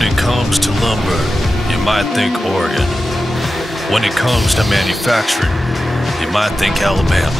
When it comes to lumber, you might think Oregon. When it comes to manufacturing, you might think Alabama.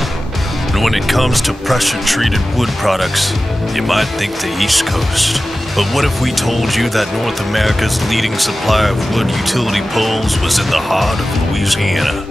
And when it comes to pressure treated wood products, you might think the East Coast. But what if we told you that North America's leading supplier of wood utility poles was in the heart of Louisiana?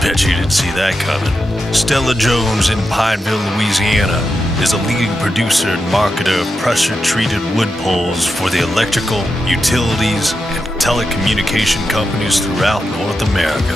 Bet you didn't see that coming. Stella Jones in Pineville, Louisiana is a leading producer and marketer of pressure treated wood poles for the electrical, utilities, and telecommunication companies throughout North America.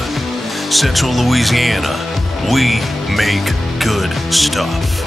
Central Louisiana, we make good stuff.